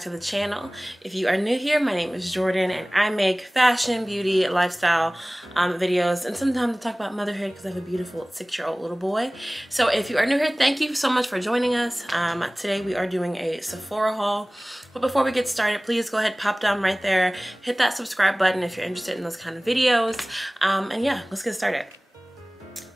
to the channel. If you are new here, my name is Jordan and I make fashion, beauty, lifestyle um, videos and sometimes I talk about motherhood because I have a beautiful six-year-old little boy. So if you are new here, thank you so much for joining us. Um, today we are doing a Sephora haul. But before we get started, please go ahead, pop down right there, hit that subscribe button if you're interested in those kind of videos. Um, and yeah, let's get started.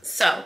So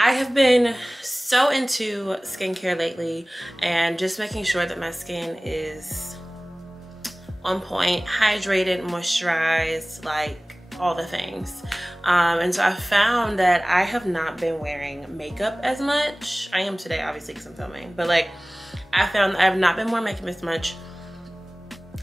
I have been so into skincare lately and just making sure that my skin is on point, hydrated, moisturized, like all the things. Um, and so I found that I have not been wearing makeup as much. I am today, obviously, because I'm filming, but like I found I have not been wearing makeup as much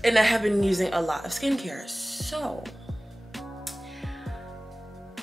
and I have been using a lot of skincare. So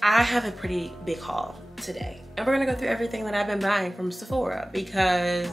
I have a pretty big haul today. And we're gonna go through everything that I've been buying from Sephora because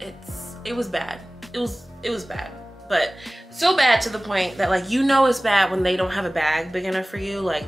it's it was bad. It was it was bad. But so bad to the point that like you know it's bad when they don't have a bag big enough for you. Like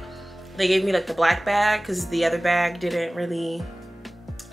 they gave me like the black bag because the other bag didn't really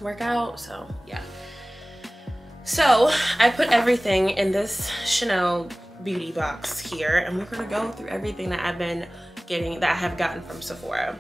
work out. So yeah. So I put everything in this Chanel beauty box here and we're gonna go through everything that I've been getting that I have gotten from Sephora.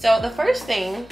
So the first thing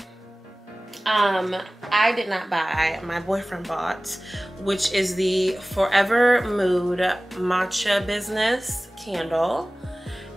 um, I did not buy, my boyfriend bought, which is the FORVR Mood Matcha Business candle.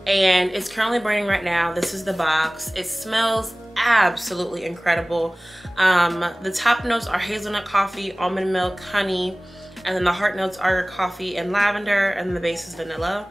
And it's currently burning right now. This is the box. It smells absolutely incredible. Um, the top notes are hazelnut coffee, almond milk, honey, and then the heart notes are coffee and lavender, and the base is vanilla.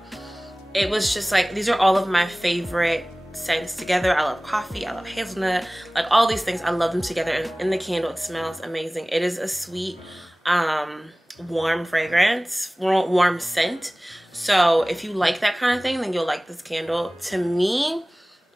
It was just like, these are all of my favorite scents together. I love coffee, I love hazelnut, like all these things. I love them together. And in the candle, it smells amazing. It is a sweet, um, warm fragrance, warm scent. So if you like that kind of thing, then you'll like this candle. To me,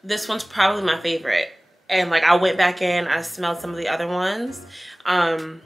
this one's probably my favorite. And like I went back in, I smelled some of the other ones. Um,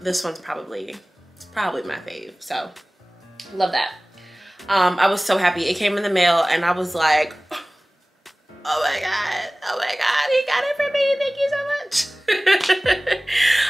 this one's probably, it's probably my fave. So love that. Um, I was so happy. It came in the mail and I was like, oh my god. Oh my god. He got it for me. Thank you so much.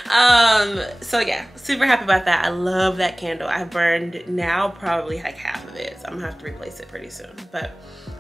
Um so yeah super happy about that. I love that candle. I burned now probably like half of it so i'm gonna have to replace it pretty soon. But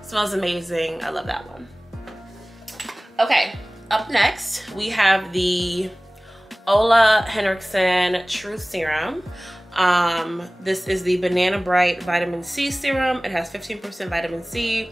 smells amazing. I love that one. Okay up next we have the Ole Henriksen Truth Serum. Um, this is the Banana Bright Vitamin C Serum. It has 15% vitamin C,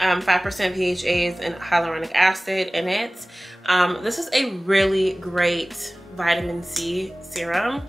um, 5% PHAs and hyaluronic acid in it. Um, this is a really great vitamin C serum.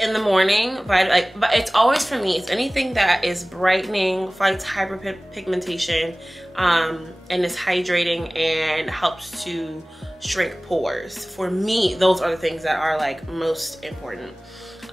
In the morning but like but it's always for me it's anything that is brightening fights hyperpigmentation um, and is hydrating and helps to shrink pores. For me those are the things that are like most important.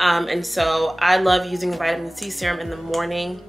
Um, and so I love using a vitamin C serum in the morning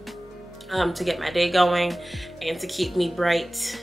um, to get my day going and to keep me bright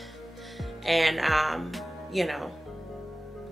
and, um, you know,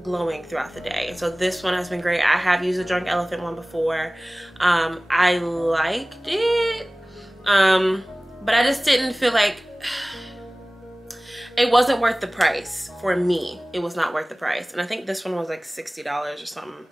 glowing throughout the day. And so this one has been great. I have used a Drunk Elephant one before. Um, I liked it, um, but I just didn't feel like it wasn't worth the price for me. It was not worth the price. And I think this one was like $60 or something,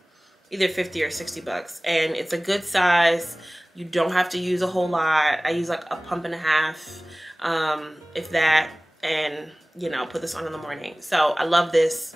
either 50 or 60 bucks. And it's a good size. You don't have to use a whole lot. I use like a pump and a half, um, if that, and you know, put this on in the morning. So I love this.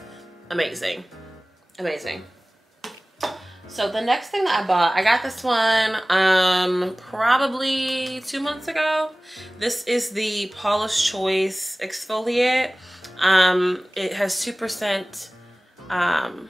Amazing. Amazing. So the next thing that I bought, I got this one um, probably two months ago. This is the Paula's Choice Exfoliate. Um, it has 2% um,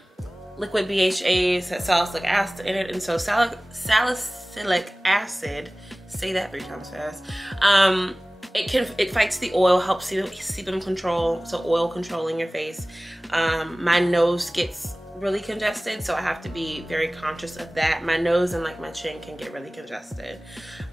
liquid BHAs, salicylic acid in it, and so salicylic acid, say that three times fast, um, it can it fights the oil, helps sebum control, so oil controlling your face. Um, my nose gets really congested so I have to be very conscious of that. My nose and like my chin can get really congested.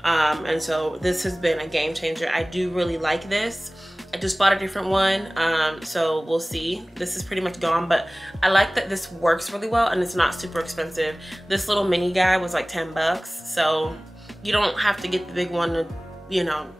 Um, and so this has been a game changer. I do really like this. I just bought a different one, um, so we'll see. This is pretty much gone, but I like that this works really well and it's not super expensive. This little mini guy was like 10 bucks, so you don't have to get the big one, to, you know,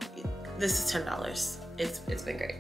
this is $10. It's, it's been great.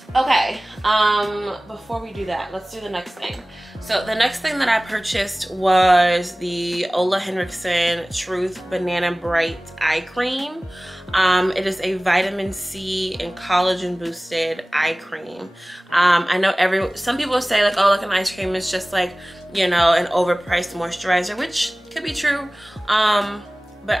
Okay, um, before we do that, let's do the next thing. So the next thing that I purchased was the Ole Henriksen Truth Banana Bright Eye Cream. Um, it is a vitamin C and collagen boosted eye cream. Um, I know every some people say like, oh, like an ice cream is just like, you know, an overpriced moisturizer, which could be true. Um, but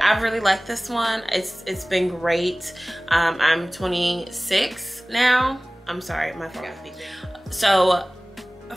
I really like this one. It's It's been great. Um, I'm 26 now. I'm sorry, my phone is beeping. So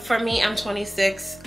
for me, I'm 26.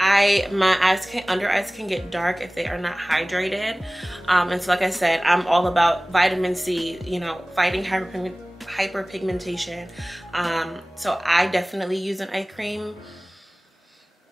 I my eyes can under eyes can get dark if they are not hydrated. Um, and so like I said, I'm all about vitamin C, you know, fighting hyperpigment, hyperpigmentation. Um, so I definitely use an eye cream.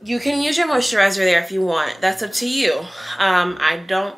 You can use your moisturizer there if you want. That's up to you. Um, I don't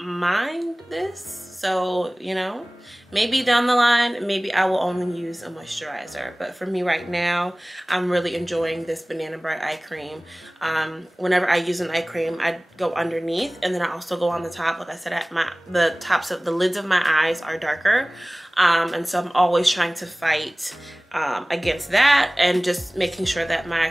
mind this. So, you know, maybe down the line, maybe I will only use a moisturizer. But for me right now, I'm really enjoying this Banana Bright Eye Cream. Um, whenever I use an eye cream, I go underneath and then I also go on the top. Like I said, at my the tops of the lids of my eyes are darker. Um, and so I'm always trying to fight um, against that and just making sure that my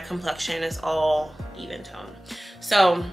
complexion is all even tone. So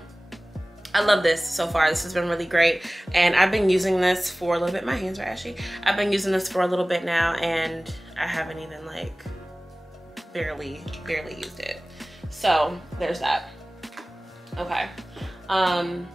I love this so far. This has been really great. And I've been using this for a little bit. My hands are ashy. I've been using this for a little bit now and I haven't even like barely, barely used it. So there's that. Okay. Um,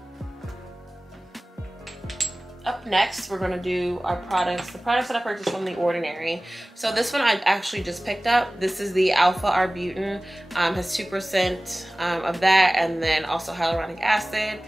up next, we're gonna do our products, the products that I purchased from The Ordinary. So this one I actually just picked up. This is the Alpha Arbutin, um, has 2% um, of that and then also hyaluronic acid.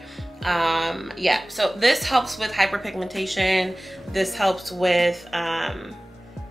Um, yeah, so this helps with hyperpigmentation. This helps with, um,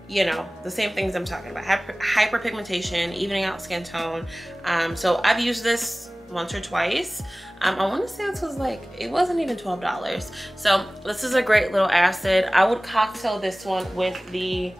you know, the same things I'm talking about. Hyper hyperpigmentation, evening out skin tone. Um, so I've used this once or twice. Um, I want to say this was like, it wasn't even $12. So this is a great little acid. I would cocktail this one with the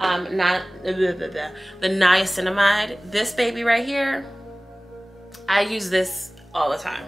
um, not, the niacinamide. This baby right here, I use this all the time.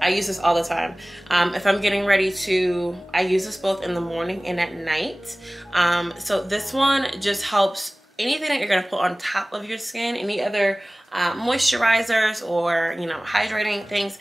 I use this all the time. Um, if I'm getting ready to, I use this both in the morning and at night. Um, so this one just helps anything that you're gonna put on top of your skin, any other uh, moisturizers or, you know, hydrating things,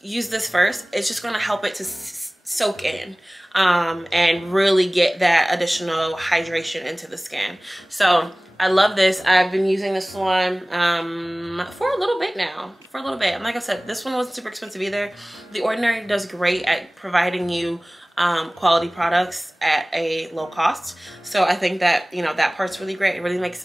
use this first. It's just gonna help it to soak in um, and really get that additional hydration into the skin. So I love this. I've been using this one um, for a little bit now, for a little bit. And like I said, this one wasn't super expensive either. The Ordinary does great at providing you um, quality products at a low cost. So I think that, you know, that part's really great. It really makes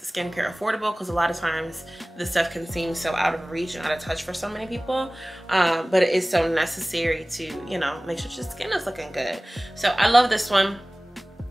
skincare affordable because a lot of times this stuff can seem so out of reach and out of touch for so many people. Um, but it is so necessary to, you know, make sure your skin is looking good. So I love this one.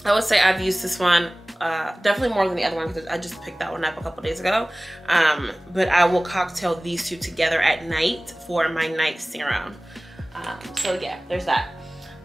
I would say I've used this one uh, definitely more than the other one because I just picked that one up a couple days ago. Um, but I will cocktail these two together at night for my night serum. Um, so yeah, there's that.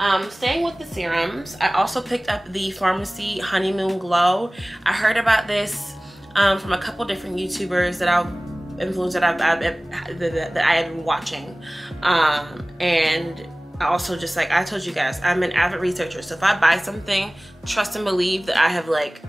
Um, staying with the serums, I also picked up the Farmacy Honeymoon Glow. I heard about this um, from a couple different YouTubers that I've influenced that I've, I've that, I have been watching, um, and I also just like I told you guys, I'm an avid researcher. So if I buy something, trust and believe that I have like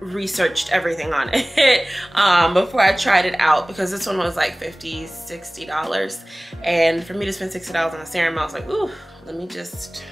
researched everything on it um, before I tried it out because this one was like 50 60 dollars and for me to spend 60 dollars on a serum I was like ooh let me just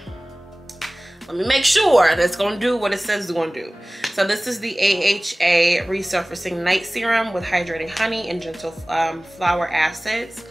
let me make sure it's gonna do what it says it's gonna do. So this is the AHA Resurfacing Night Serum with hydrating honey and gentle um, flower acids.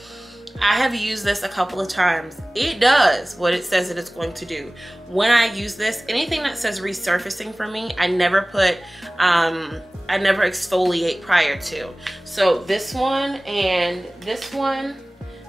I have used this a couple of times. It does what it says that it's going to do. When I use this, anything that says resurfacing for me, I never put, um, I never exfoliate prior to. So this one and this one,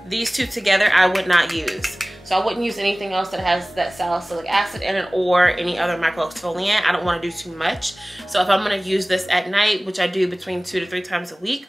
these two together, I would not use. So I wouldn't use anything else that has that salicylic acid in it or any other micro exfoliant. I don't want to do too much. So if I'm going to use this at night, which I do between two to three times a week,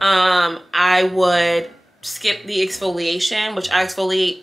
um, I would skip the exfoliation, which I exfoliate,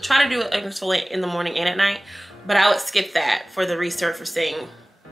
try to do an exfoliate in the morning and at night, but I would skip that for the resurfacing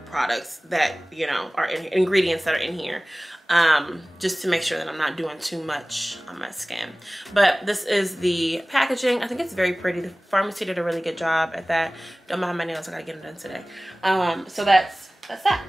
products that, you know, are in, ingredients that are in here um, just to make sure that I'm not doing too much on my skin. But this is the packaging. I think it's very pretty. The Farmacy did a really good job at that. Don't mind my nails, I gotta get them done today. Um, so that's, that's that.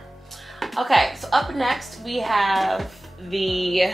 Okay, so up next we have the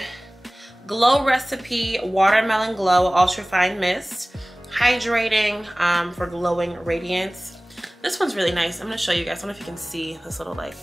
Glow Recipe Watermelon Glow Ultra Fine Mist. Hydrating um, for glowing radiance. This one's really nice. I'm gonna show you guys. I don't know if you can see this little like,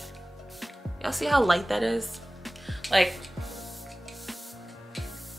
y'all see how light that is? Like,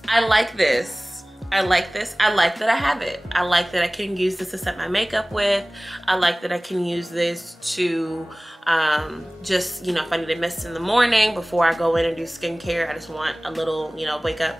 I like this I like this. I like that I have it. I like that I can use this to set my makeup with. I like that I can use this to um, just, you know, if I need a mist in the morning before I go in and do skincare, I just want a little, you know, wake up.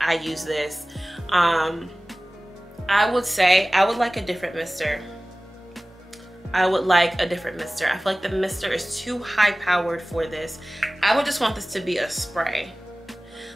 I use this. Um, I would say I would like a different mister. I would like a different mister. I feel like the mister is too high powered for this. I would just want this to be a spray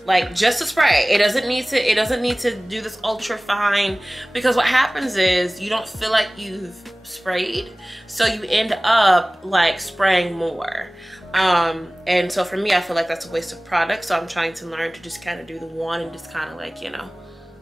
like just a spray. It doesn't need to it doesn't need to do this ultra fine because what happens is you don't feel like you've sprayed so you end up like spraying more. Um and so for me i feel like that's a waste of product so i'm trying to learn to just kind of do the one and just kind of like you know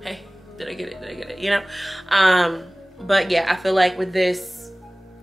hey did i get it? Did i get it? You know? Um but yeah i feel like with this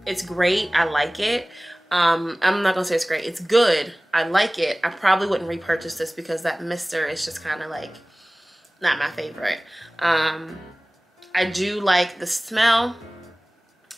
it's great. I like it um, I'm not gonna say it's great. It's good. I like it. I probably wouldn't repurchase this because that mister is just kind of like not my favorite. Um, I do like the smell.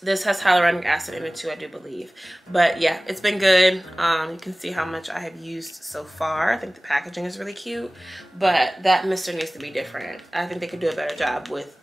This has hyaluronic acid in it too, I do believe. But yeah, it's been good. Um, you can see how much I have used so far. I think the packaging is really cute, but that mister needs to be different. I think they could do a better job with,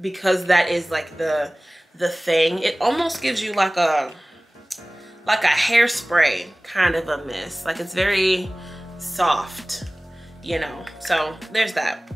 because that is like the, the thing. It almost gives you like a, like a hairspray kind of a mist. Like it's very soft, you know. So there's that.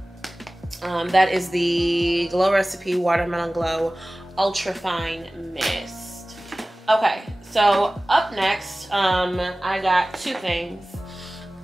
Um, that is the Glow Recipe Watermelon Glow Ultra Fine Mist. Okay, so up next, um, I got two things.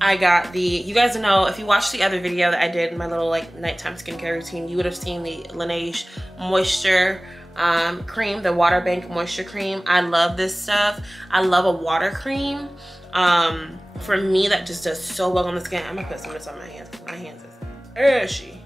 I got the, you guys know, if you watched the other video that I did, my little like nighttime skincare routine, you would have seen the Laneige Moisture um, cream, the Water Bank Moisture Cream. I love this stuff. I love a water cream. Um, for me, that just does so well on the skin. I'm gonna put some of this on my hands my hands is ashy.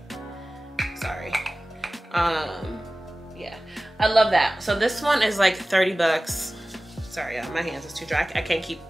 Sorry. Um, yeah, I love that. So this one is like 30 bucks. Sorry, y'all, my hands is too dry. I can't keep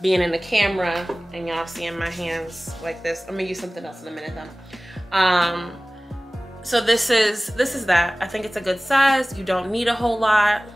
being in the camera and y'all seeing my hands like this. I'm gonna use something else in a minute though. Um, so this is this is that. I think it's a good size. You don't need a whole lot.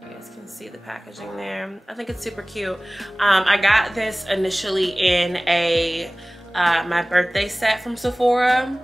You guys can see the packaging there. I think it's super cute. Um, I got this initially in a uh, my birthday set from Sephora.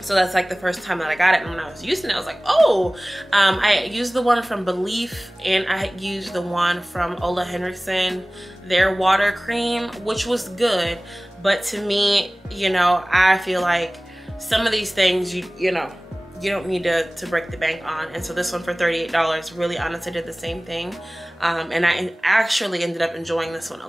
So that's like the first time that I got it. And when I was using it, I was like, oh, um, I used the one from Belief and I used the one from Ole Henriksen, their water cream, which was good. But to me, you know, I feel like some of these things you you know you don't need to, to break the bank on. And so this one for $38 really honestly did the same thing. Um, and I actually ended up enjoying this one a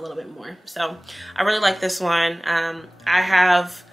little bit more. So I really like this one. Um, I have,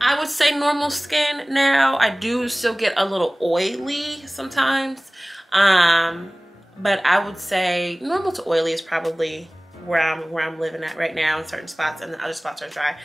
I would say normal skin now. I do still get a little oily sometimes. Um, but I would say normal to oily is probably where I'm where I'm living at right now in certain spots and the other spots are dry.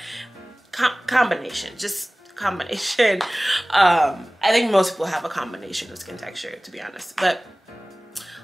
Com combination, just combination. Um, I think most people have a combination of skin texture, to be honest. But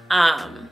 um,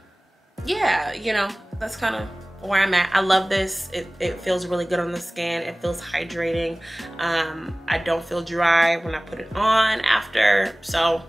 yeah, you know, that's kind of where I'm at. I love this. It, it feels really good on the skin. It feels hydrating. Um, I don't feel dry when I put it on after. So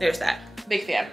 there's that. Big fan.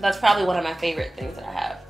That's probably one of my favorite things that I have.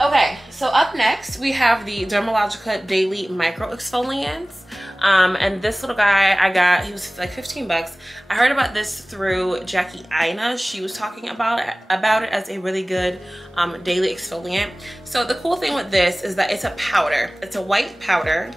Okay, so up next we have the Dermalogica Daily Microfoliants. Um, and this little guy I got, he was like 15 bucks. I heard about this through Jackie Aina. She was talking about it, about it as a really good um, daily exfoliant. So the cool thing with this is that it's a powder. It's a white powder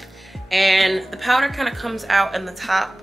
and the powder kind of comes out in the top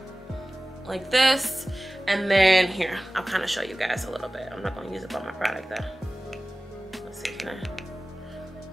like this. And then here, I'll kind of show you guys a little bit. I'm not gonna use up all my product though. Let's see, can I?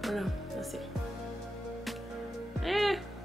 Oh no, let's see.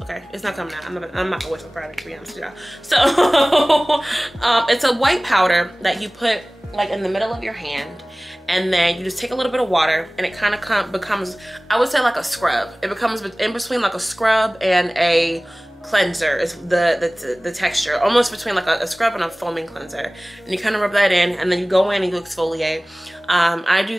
Okay it's not coming out. I'm not, I'm not gonna waste my to be honest with y'all. So um, it's a white powder that you put like in the middle of your hand and then you just take a little bit of water and it kind of becomes i would say like a scrub. It becomes in between like a scrub and a cleanser is the, the, the texture, almost between like a, a, scrub and a foaming cleanser. And you kind of rub that in and then you go in and you exfoliate. Um, I do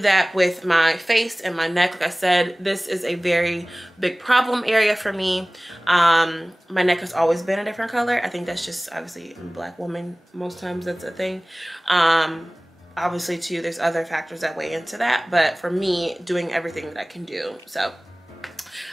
that with my face and my neck. Like I said, this is a very big problem area for me. Um, my neck has always been a different color. I think that's just obviously a black woman. Most times that's a thing. Um, obviously too, there's other factors that weigh into that. But for me, doing everything that I can do. So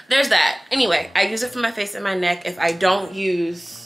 there's that. Anyway, I use it for my face and my neck. If I don't use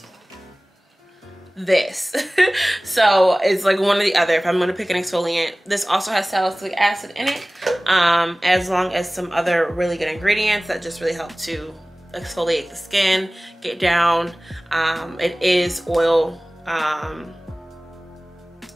this. so it's like one or the other if I'm gonna pick an exfoliant. This also has salicylic acid in it, um, as long as some other really good ingredients that just really help to exfoliate the skin, get down. Um, it is oil um,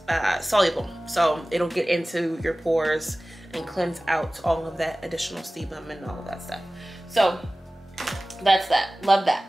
uh, soluble, so it'll get into your pores and cleanse out all of that additional sebum and all of that stuff. So that's that, love that.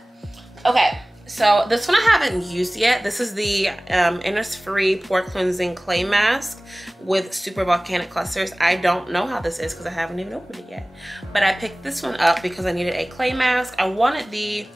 Okay, so this one I haven't used yet. This is the um, Innisfree Pore Cleansing Clay Mask with Super Volcanic Clusters. I don't know how this is because I haven't even opened it yet. But I picked this one up because I needed a clay mask. I wanted the,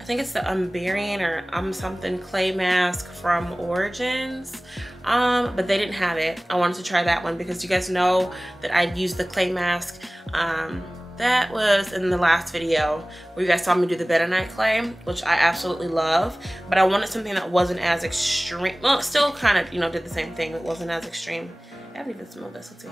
I think it's the Umbarian or um something clay mask from Origins. Um, but they didn't have it. I wanted to try that one because you guys know that I'd used the clay mask um, that was in the last video where you guys saw me do the better night clay, which I absolutely love. But I wanted something that wasn't as extreme. Well, still kind of, you know, did the same thing. It wasn't as extreme. I haven't even smelled this. Let's see.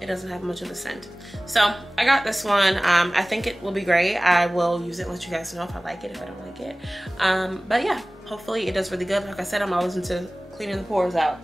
It doesn't have much of a scent. So I got this one. Um, I think it will be great. I will use it and let you guys know if I like it, if I don't like it. Um, but yeah, hopefully it does really good. Like I said, I'm always into cleaning the pores out.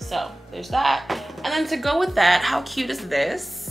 So there's that. And then to go with that, how cute is this?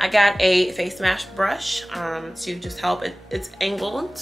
I got a face mask brush um, to just help. It, it's angled,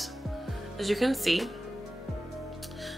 as you can see.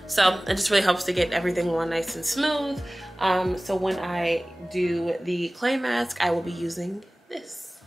So it just really helps to get everything on nice and smooth. Um, so when I do the clay mask, I will be using this.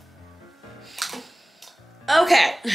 Okay.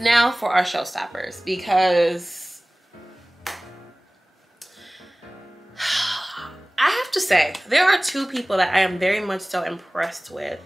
Now for our showstoppers because to say, there are two people that I am very much so impressed with,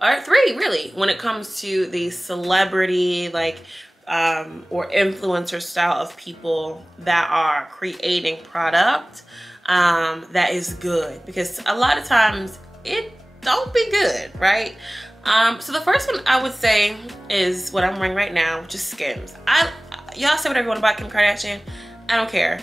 or three really, when it comes to the celebrity, like, um, or influencer style of people that are creating product um, that is good. Because a lot of times it don't be good, right? Um, so the first one I would say is what I'm wearing right now, which is Skims. I Y'all say whatever you want about Kim Kardashian. I don't care.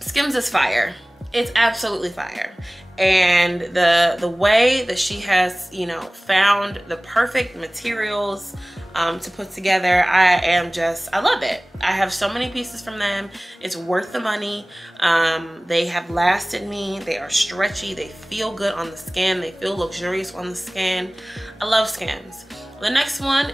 Skims is fire it's absolutely fire. And the the way that she has you know found the perfect materials um, to put together I am just I love it. I have so many pieces from them. It's worth the money. Um, they have lasted me. They are stretchy. They feel good on the skin. They feel luxurious on the skin. I love Skims the next one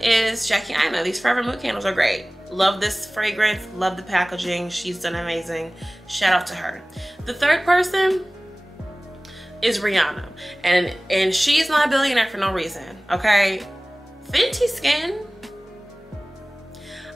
is Jackie Aina. These FORVR Mood candles are great Love this fragrance, love the packaging. She's done amazing. Shout out to her. The third person is Rihanna. And and she's not a billionaire for no reason. Okay. Fenty Skin.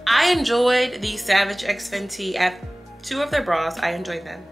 I enjoyed the Savage X Fenty at two of their bras. I enjoyed them.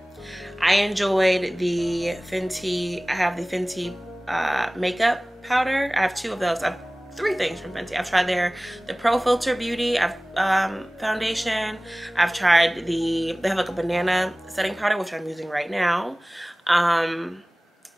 I enjoyed the Fenty, I have the Fenty uh, makeup powder. I have two of those. I've three things from Fenty. I've tried their the Pro Filter Beauty I've, um, foundation. I've tried the, they have like a banana setting powder, which I'm using right now. Um,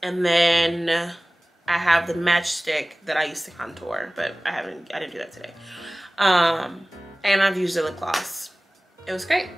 and then I have the matchstick that I used to contour, but I haven't, I didn't do that today. Um, and I've used the lip gloss. It was great.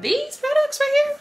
These products right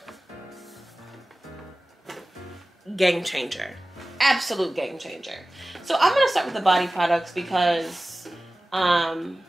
here, game changer absolute game changer. So I'm gonna start with the body products because um,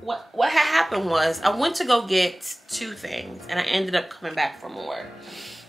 what what had happened was I went to go get two things and I ended up coming back for more.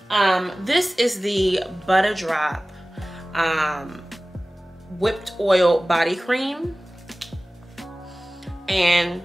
Um, this is the Butta Drop um, whipped oil body cream. And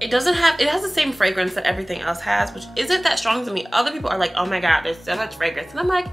it doesn't have it has the same fragrance that everything else has which isn't that strong to me. Other people are like oh my god there's so much fragrance. And i'm like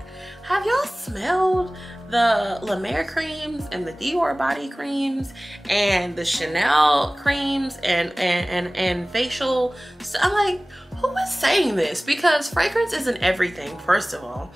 have y'all smelled the La Mer creams and the Dior body creams and the Chanel creams and and and, and facial. So I'm like, who is saying this? Because fragrance isn't everything, first of all.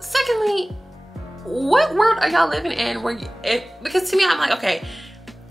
Secondly, what world are y'all living in where you, because to me, I'm like, okay,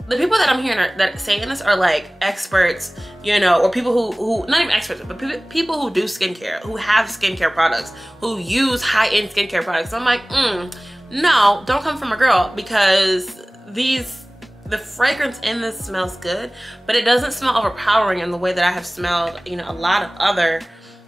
the people that I'm hearing are, that saying this are like experts, you know, or people who, who not even experts, but people who do skincare, who have skincare products, who use high-end skincare products. I'm like, mm, no, don't come from a girl because these, the fragrance in this smells good, but it doesn't smell overpowering in the way that I have smelled, you know, a lot of other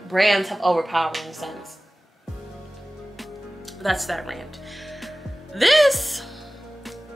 brands have overpowering scents. That's that rant. This,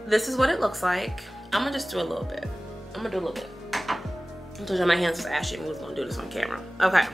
this is what it looks like. I'm gonna just do a little bit. I'm gonna do a little bit. I told you my hands was ashy and we was gonna do this on camera. Okay.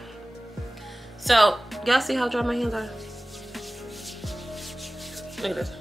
So, y'all see how dry my hands are? Look at this.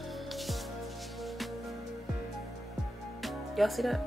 Y'all see that?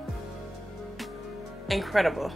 Incredible.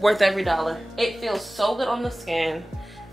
Worth every dollar. It feels so good on the skin.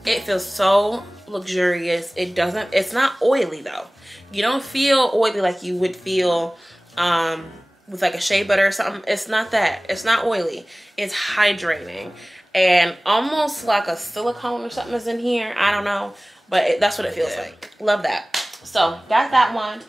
It feels so luxurious. It doesn't, it's not oily though. You don't feel oily like you would feel um, with like a shea butter or something. It's not that. It's not oily. It's hydrating. And almost like a silicone or something is in here. I don't know. But it, that's what it feels like. Love that. So got that one.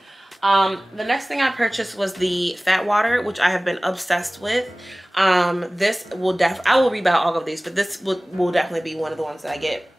Um, the next thing I purchased was the Fat Water, which I have been obsessed with. Um, this will def I will rebuy all of these, but this will, will definitely be one of the ones that I get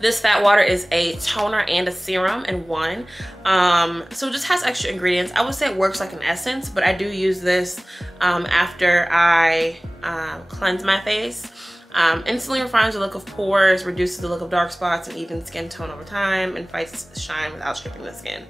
this fat water is a toner and a serum in one. Um, so it just has extra ingredients. I would say it works like an essence, but I do use this um, after I uh, cleanse my face. Um, instantly refines the look of pores, reduces the look of dark spots and even skin tone over time, and fights shine without stripping the skin.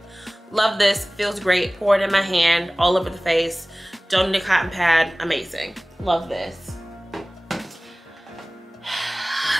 Love this, feels great. Pour it in my hand, all over the face. Don't need a cotton pad, amazing. Love this.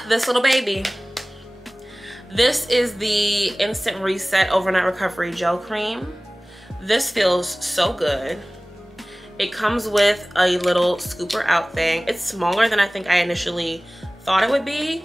This little baby. This is the Instant Reset Overnight Recovery Gel Cream. This feels so good. It comes with a little scooper out thing. It's smaller than I think I initially thought it would be,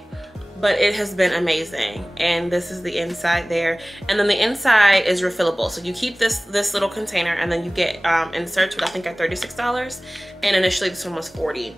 but it has been amazing. And this is the inside there. And then the inside is refillable. So you keep this, this little container and then you get um, inserts, which I think are $36. And initially this one was 40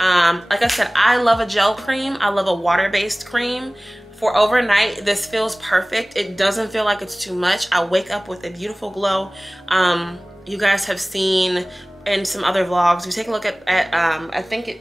um, like I said, I love a gel cream. I love a water-based cream for overnight this feels perfect it doesn't feel like it's too much i wake up with a beautiful glow um, you guys have seen in some other vlogs. If you take a look at, at um, i think it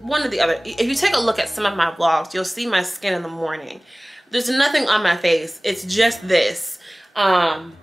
one of the other if you take a look at some of my vlogs you'll see my skin in the morning. There's nothing on my face. It's just this um,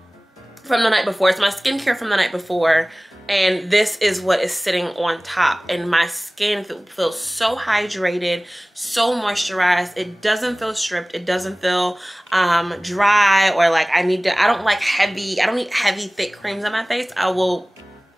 from the night before. It's my skincare from the night before and this is what is sitting on top. And my skin feels so hydrated so moisturized. It doesn't feel stripped. It doesn't feel um, dry or like I need to I don't like heavy I don't need heavy thick creams on my face. I will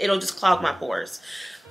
it'll just clog my pores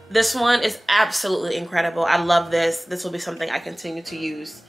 this one is absolutely incredible I love this this will be something I continue to use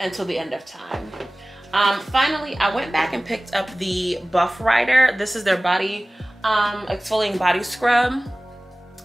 until the end of time um, finally I went back and picked up the Buff Ryder this is their body um, exfoliating body scrub.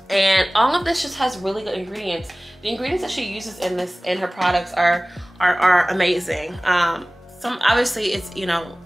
And all of this just has really good ingredients. The ingredients that she uses in this in her products are are, are amazing. Um, some obviously it's you know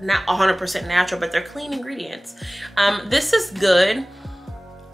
not 100% natural, but they're clean ingredients. Um, this is good.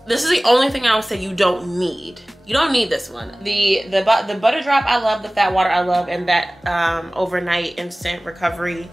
This is the only thing I would say you don't need. You don't need this one. The the the Butta Drop I love, the fat water I love, and that um, overnight instant recovery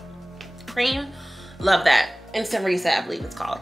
cream, love that. Instant reset, I believe it's called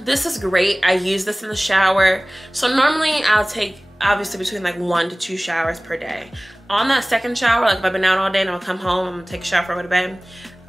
this is great i use this in the shower so normally i'll take obviously between like one to two showers per day on that second shower like if i've been out all day and i'll come home i'm gonna take a shower go to bed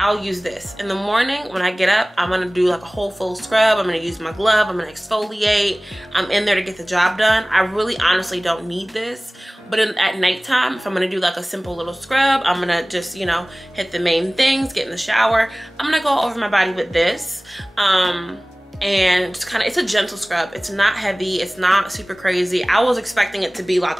I'll use this. In the morning, when I get up, I'm gonna do like a whole full scrub. I'm gonna use my glove, I'm gonna exfoliate. I'm in there to get the job done. I really honestly don't need this. But in, at nighttime, if I'm gonna do like a simple little scrub, I'm gonna just, you know, hit the main things, get in the shower. I'm gonna go over my body with this. Um, and just kind of it's a gentle scrub it's not heavy it's not super crazy i was expecting it to be like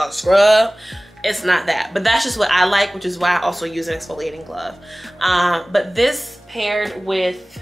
a scrub it's not that but that's just what i like which is why i also use an exfoliating glove. Um, but this paired with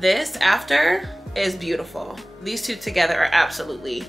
this after is beautiful. These two together are absolutely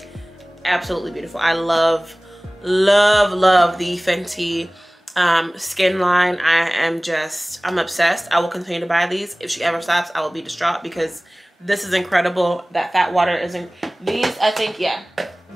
absolutely beautiful. I love love love the fenty um, skin line. I am just i'm obsessed. I will continue to buy these. If she ever stops i will be distraught because this is incredible. That fat water isn't these, I think, yeah.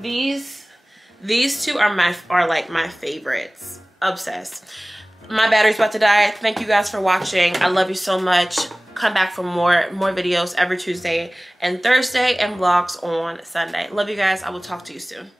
These these two are my are like my favorites. Obsessed. My battery's about to die. Thank you guys for watching. I love you so much. come back for more more videos every Tuesday and Thursday and vlogs on Sunday. Love you guys. I will talk to you soon.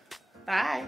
Bye.